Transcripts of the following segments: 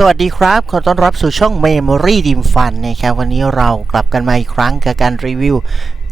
สวัสดีครับ ขอต้อนรับสู่ช่อง Memory d i m Fun นะครับ วันนี้เรากลับกันมาอีกครั้งกับการรีวิว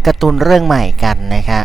การ์ตูนเรื่องใหม่กันนะครับ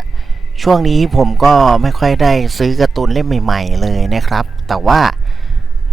ช่วงนี้ผมก็ไม่ค่อยได้ซื้อการ์ตูนเล่มใหม่ๆเลยนะครับ แต่ว่า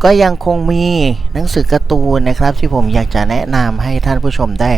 ก็ยังคงมีหนังสือการ์ตูนนะครับ ที่ผมอยากจะแนะนำให้ท่านผู้ชมได้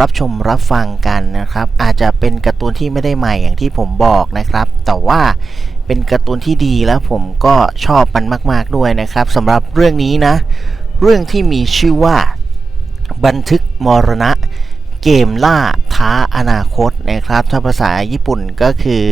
รับชมรับฟังกันนะครับ อาจจะเป็นการ์ตูนที่ไม่ได้ใหม่อย่างที่ผมบอกนะครับ แต่ว่า เป็นการ์ตูนที่ดีแล้วผมก็ชอบมันมาก ๆด้วยนะครับสำหรับเรื่องนี้นะ เรื่องที่มีชื่อว่า บันทึกมรณะ เกมล่าท้าอนาคตนะครับ ถ้าภาษาญี่ปุ่นก็คือ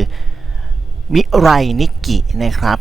มิไรนิกินะครับ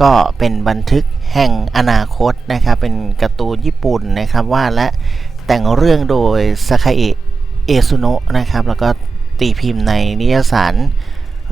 ก็เป็นบันทึกแห่งอนาคตนะครับ เป็นการ์ตูนญี่ปุ่นนะครับว่าและแต่งเรื่องโดยซาคาเอะเอซุโนะนะครับ แล้วก็ตีพิมพ์ในนิยสาร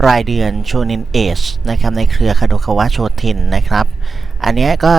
รายเดือนโชเนนเอชนะครับในเครือคาโดคาวะโชเทนนะครับ อันนี้ก็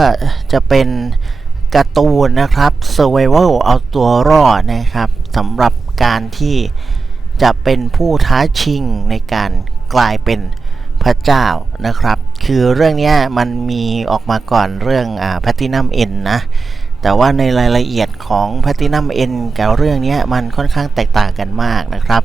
จะเป็นการ์ตูนนะครับ Survival เอาตัวรอดนะครับสำหรับการที่จะเป็นผู้ท้าชิงในการกลายเป็นพระเจ้านะครับ คือเรื่องนี้มันมีออกมาก่อนเรื่องอ่า Platinum N นะ แต่ว่าในรายละเอียดของ Platinum N กับเรื่องนี้มันค่อนข้างแตกต่างกันมากนะครับ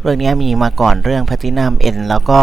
เรื่องนี้มีมาก่อนเรื่อง Platinum N แล้วก็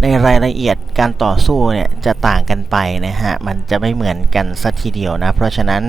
ในรายละเอียดการต่อสู้เนี่ยจะต่างกันไปนะฮะ มันจะไม่เหมือนกันสัทีเดียวนะ เพราะฉะนั้น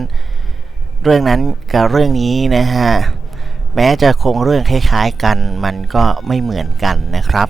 เรื่องนั้นกับเรื่องนี้นะฮะ แม้จะคงเรื่องคล้าย ๆกันมันก็ไม่เหมือนกันนะครับ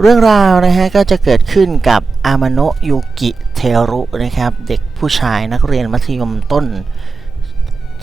เรื่องราวนะฮะก็จะเกิดขึ้นกับอามโนะยูกิเทรุนะครับ เด็กผู้ชายนักเรียนมัธยมต้น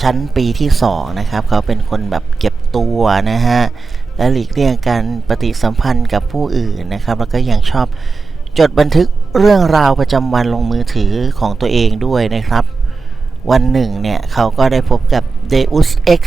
ชั้นปีที่ 2 นะครับ เขาเป็นคนแบบเก็บตัวนะฮะ และหลีกเลี่ยงการปฏิสัมพันธ์กับผู้อื่นนะครับ แล้วก็ยังชอบจดบันทึกเรื่องราวประจำวันลงมือถือของตัวเองด้วยนะครับ วันหนึ่งเนี่ย เขาก็ได้พบกับ Deus Ex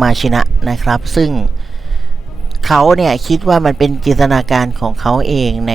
Machina นะครับ ซึ่งเขาเนี่ย คิดว่ามันเป็นจินตนาการของเขาเองใน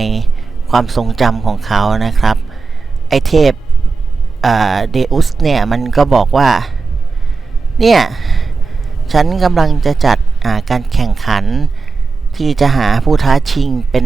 ความทรงจำของเขานะครับ ไอเทพเดอุสเนี่ย มันก็บอกว่า เนี่ย ฉันกำลังจะจัดาการแข่งขันที่จะหาผู้ท้าชิงเป็น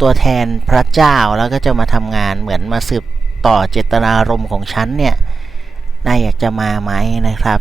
ตัวแทนพระเจ้าแล้วก็จะมาทำงานเหมือนมาสืบต่อเจตนารมณ์ของฉันเนี่ย นายอยากจะมาไหมนะครับ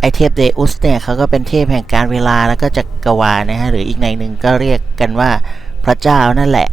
ไอเทพเดอุสเนี่ยเขาก็เป็นเทพแห่งการเวลาแล้วก็จักรวาลนะฮะหรืออีกในหนึ่งก็เรียกกันว่าพระเจ้านั่นแหละ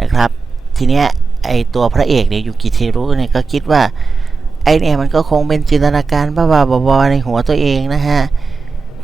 นะครับ ทีเนี้ยไอตัวพระเอกเนี่ยยูกิเทรุเนี่ยก็คิดว่า ไอเนี่ยมันก็คงเป็นจินตนาการบ้าๆบอๆในหัวตัวเองนะฮะ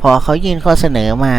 พอเขายื่นข้อเสนอมา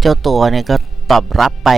เจ้าตัวเนี่ยก็ตอบรับไป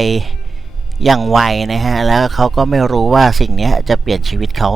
อย่างไวนะฮะ แล้วเขาก็ไม่รู้ว่าสิ่งนี้จะเปลี่ยนชีวิตเขา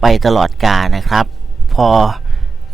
ไปตลอดกาลนะครับ พอ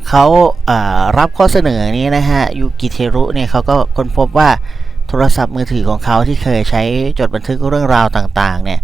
เขาเารับข้อเสนอนี้นะฮะยูกิเทรุเนี่ยเขาก็ค้นพบว่าโทรศัพท์มือถือของเขาที่เคยใช้จดบันทึกเรื่องราวต่างๆ เนี่ย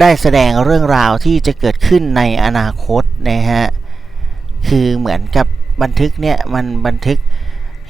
ได้แสดงเรื่องราวที่จะเกิดขึ้นในอนาคตนะฮะคือเหมือนกับบันทึกเนี่ยมันบันทึก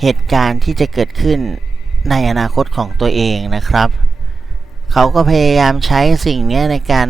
เหตุการณ์ที่จะเกิดขึ้นในอนาคตของตัวเองนะครับ เขาก็พยายามใช้สิ่งนี้ในการ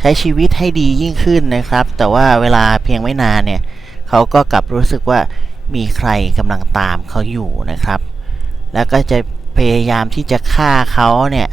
ใช้ชีวิตให้ดียิ่งขึ้นนะครับ แต่ว่าเวลาเพียงไม่นานเนี่ยเขาก็กลับรู้สึกว่ามีใครกำลังตามเขาอยู่นะครับ แล้วก็จะพยายามที่จะฆ่าเขาเนี่ย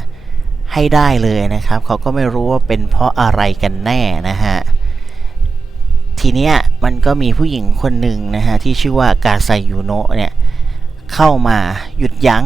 ให้ได้เลยนะครับ เขาก็ไม่รู้ว่าเป็นเพราะอะไรกันแน่นะฮะทีเนี้ยมันก็มีผู้หญิงคนหนึ่งนะฮะที่ชื่อว่ากาไซยูโนะเนี่ยเข้ามาหยุดยั้ง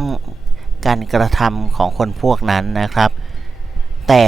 การกระทำของคนพวกนั้นนะครับ แต่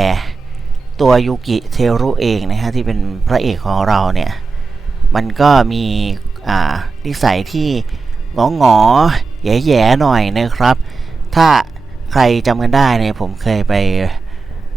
ตัวยูกิเทรุเองนะฮะที่เป็นพระเอกของเราเนี่ยมันก็มีนิสัยที่งองงอแย่ๆหน่อยนะครับ ถ้า ใครจำกันได้เนี่ยผมเคยไป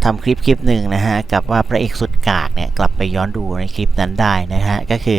ทำคลิปคลิปหนึ่งนะฮะกับว่าพระเอกสุดกากเนี่ยกลับไปย้อนดูในคลิปนั้นได้นะฮะก็คือ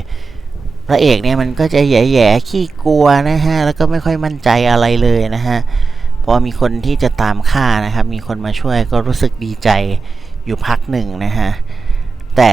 พระเอกเนี่ยมันก็จะแย่ๆขี้กลัวนะฮะแล้วก็ไม่ค่อยมั่นใจอะไรเลยนะฮะพอมีคนที่จะตามฆ่านะครับมีคนมาช่วยก็รู้สึกดีใจอยู่พักหนึ่งนะฮะแต่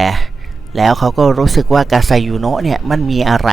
แล้วเขาก็รู้สึกว่ากาไซยูโนะเนี่ยมันมีอะไร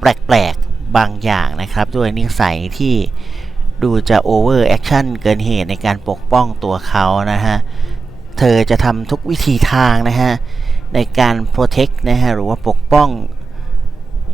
แปลกๆบางอย่างนะครับ ด้วยนิสัยที่ ดูจะโอเวอร์แอคชั่นเกินเหตุในการปกป้องตัวเขานะฮะ เธอจะทำทุกวิธีทางนะฮะ ในการโปรเทคนะฮะ หรือว่าปกป้อง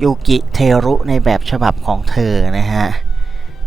ยูกิเทรุในแบบฉบับของเธอนะฮะ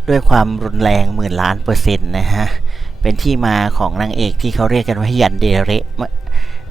ด้วยความรุนแรงหมื่นล้านเปอร์เซ็นต์นะฮะ เป็นที่มาของนางเอกที่เขาเรียกกันว่ายันเดเร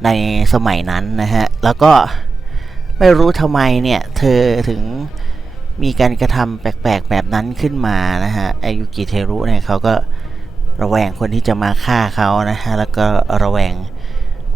ในสมัยนั้นนะฮะ แล้วก็ไม่รู้ทำไมเนี่ย เธอถึง มีการกระทำแปลกๆแบบนั้นขึ้นมานะฮะไอยุกิเทรุเนี่ยเขาก็ระแวงคนที่จะมาฆ่าเขานะฮะแล้วก็ระแวง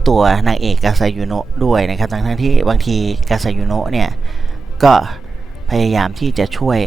ตัวนางเอกกาซายุโนะด้วยนะครับทั้งๆที่บางทีกาซายุโนะเนี่ยก็พยายามที่จะช่วย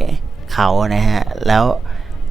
เขานะฮะแล้ว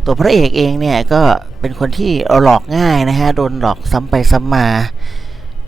ตัวพระเอกเองเนี่ยก็เป็นคนที่หลอกง่ายนะฮะโดนหลอกซ้ำไปซ้ำมา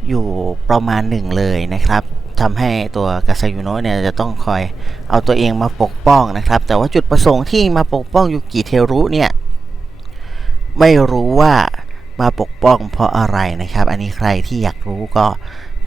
อยู่ประมาณหนึ่งเลยนะครับ ทำให้ตัวกาซายุโนะเนี่ยจะต้องคอยเอาตัวเองมาปกป้องนะครับ แต่ว่าจุดประสงค์ที่มาปกป้องยูกิเทรุเนี่ย ไม่รู้ว่ามาปกป้องเพราะอะไรนะครับ อันนี้ใครที่อยากรู้ก็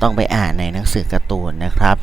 ต้องไปอ่านในหนังสือการ์ตูนนะครับ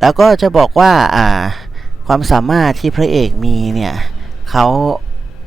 แล้วก็จะบอกว่าอ่าความสามารถที่พระเอกมีเนี่ยเขา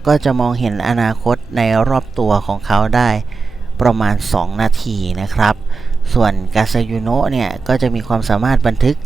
ก็จะมองเห็นอนาคตในรอบตัวของเขาได้ประมาณ 2 นาทีนะครับ ส่วนกาซายุโนะเนี่ยก็จะมีความสามารถบันทึก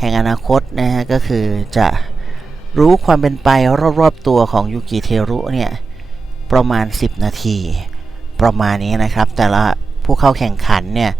แห่งอนาคตนะฮะก็คือจะรู้ความเป็นไปรอบๆตัวของยูกิเทรุเนี่ยประมาณ 10 นาที ประมาณนี้นะครับ แต่ละผู้เข้าแข่งขันเนี่ย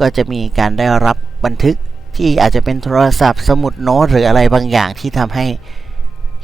ก็จะมีการได้รับบันทึกที่อาจจะเป็นโทรศัพท์สมุดโน้ตหรืออะไรบางอย่างที่ทำให้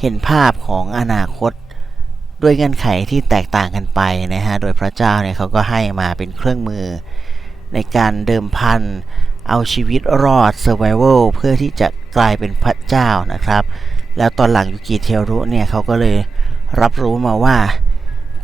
เห็นภาพของอนาคตด้วยเงื่อนไขที่แตกต่างกันไปนะฮะโดยพระเจ้าเนี่ยเขาก็ให้มาเป็นเครื่องมือ ในการเดิมพัน เอาชีวิตรอด survival เพื่อที่จะกลายเป็นพระเจ้านะครับ แล้วตอนหลังยูกิเทรุเนี่ยเขาก็เลยรับรู้มาว่า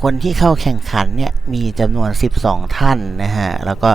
คนที่เข้าแข่งขันเนี่ยมีจำนวน 12 ท่านนะฮะ แล้วก็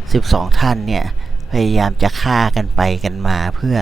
12 ท่านเนี่ยพยายามจะฆ่ากันไปกันมาเพื่อ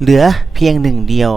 เหลือเพียงหนึ่งเดียว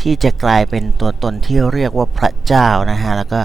ที่จะกลายเป็นตัวตนที่เรียกว่าพระเจ้านะฮะ แล้วก็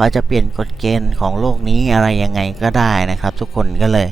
เขาจะเปลี่ยนกฎเกณฑ์ของโลกนี้อะไรยังไงก็ได้นะครับ ทุกคนก็เลย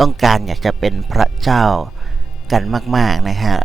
ต้องการอยากจะเป็นพระเจ้ากันมาก ๆ นะฮะ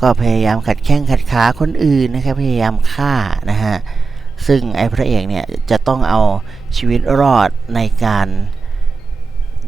ก็พยายามขัดแข้งขัดขาคนอื่นนะครับ พยายามฆ่านะฮะ ซึ่งไอ้พระเอกเนี่ยจะต้องเอาชีวิตรอดในการ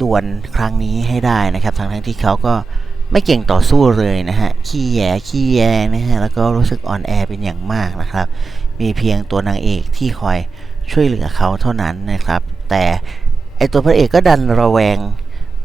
ดวลครั้งนี้ให้ได้นะครับ ทั้งทั้งที่เขาก็ไม่เก่งต่อสู้เลยนะฮะ ขี้แยขี้แยนะฮะ แล้วก็รู้สึกอ่อนแอเป็นอย่างมากนะครับ มีเพียงตัวนางเอกที่คอย ช่วยเหลือเขาเท่านั้นนะครับ แต่ไอตัวพระเอกก็ดันระแวง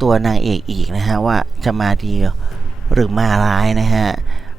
ตัวนางเอกอีกนะฮะว่าจะมาดีหรือมาร้ายนะฮะ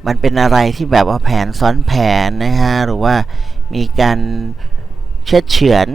มันเป็นอะไรที่แบบว่าแผนซ้อนแผนนะฮะหรือว่ามีการเช็ดเฉือน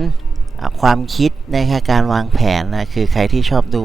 ความคิดนะฮะการวางแผนนะคือใครที่ชอบดู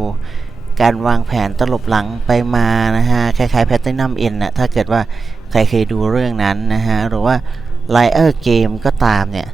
การวางแผนตลบหลังไปมานะฮะคล้ายๆแพทเทิร์นัมเอ็นนะถ้าเกิดว่าใครเคยดูเรื่องนั้นนะฮะหรือว่าไลเออร์เกมก็ตามเนี่ย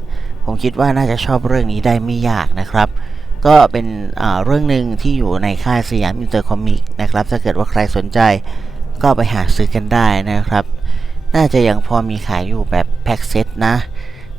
ผมคิดว่าน่าจะชอบเรื่องนี้ได้ไม่ยากนะครับ ก็เป็นเรื่องหนึ่งที่อยู่ในค่ายสยามอินเตอร์คอมิกนะครับถ้าเกิดว่าใครสนใจก็ไปหาซื้อกันได้นะครับ น่าจะยังพอมีขายอยู่แบบแพ็กเซตนะ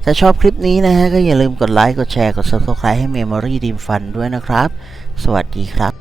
ถ้าชอบคลิปนี้นะฮะก็อย่าลืมกดไลค์ กดแชร์ กด subscribe ให้ Memory Dream Fun ด้วยนะครับ สวัสดีครับ